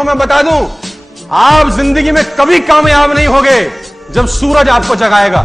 तो मैं बता दूँ, आप ज़िंदगी में कभी कामयाब नहीं होगे जब सूरज आपको जगाएगा।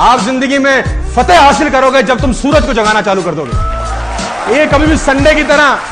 आप ज़िंदगी में फतेह हासिल करोगे जब तुम सूरज को जगाना चालू कर दोगे। ये कभी भी संडे की तरह